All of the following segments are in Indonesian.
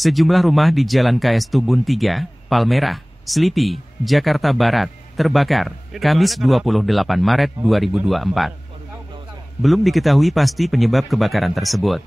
Sejumlah rumah di Jalan KS Tubun 3, Palmerah, Selipi, Jakarta Barat, terbakar, Kamis 28 Maret 2024. Belum diketahui pasti penyebab kebakaran tersebut.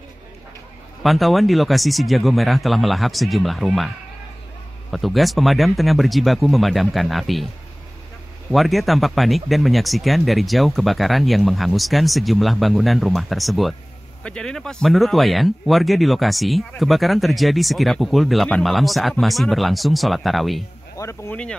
Pantauan di lokasi si jago merah telah melahap sejumlah rumah. Petugas pemadam tengah berjibaku memadamkan api. Warga tampak panik dan menyaksikan dari jauh kebakaran yang menghanguskan sejumlah bangunan rumah tersebut. Menurut Wayan, warga di lokasi, kebakaran terjadi sekira pukul 8 malam saat masih berlangsung sholat tarawih.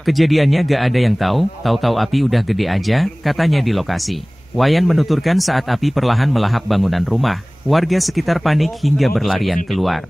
Kejadiannya gak ada yang tahu, tahu-tahu api udah gede aja, katanya di lokasi. Wayan menuturkan saat api perlahan melahap bangunan rumah, warga sekitar panik hingga berlarian keluar.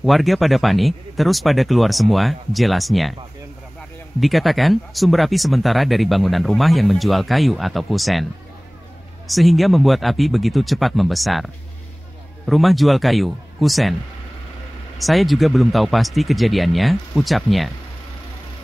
Warga pada panik, terus pada keluar semua, jelasnya. Dikatakan, sumber api sementara dari bangunan rumah yang menjual kayu atau kusen sehingga membuat api begitu cepat membesar. Rumah jual kayu, kusen. Saya juga belum tahu pasti kejadiannya, ucapnya.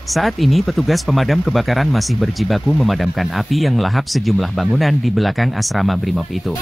Saat ini petugas pemadam kebakaran masih berjibaku memadamkan api yang melahap sejumlah bangunan di belakang asrama Brimob itu.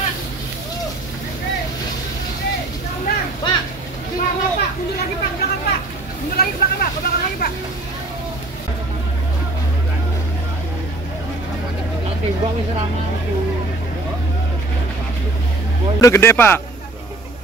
Udah gede pak.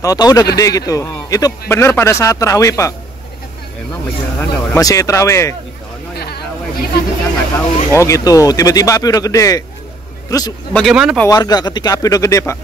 Tahu-tahu udah gede gitu. Oh. Itu benar pada saat terawih pak. Emang masih ada orang Masih terawih. Oh gitu. Tiba-tiba api udah gede. Terus bagaimana pak warga ketika api udah gede pak?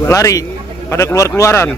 Lari, pada keluar, yang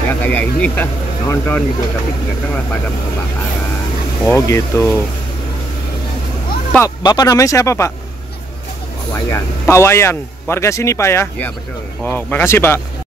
ya kayak ini nonton gitu tapi pada kebakaran. Oh gitu. Pak, bapak namanya siapa? Pak Wayan. Pak Wayan. Warga sini pak ya? Iya betul. Oh, makasih pak.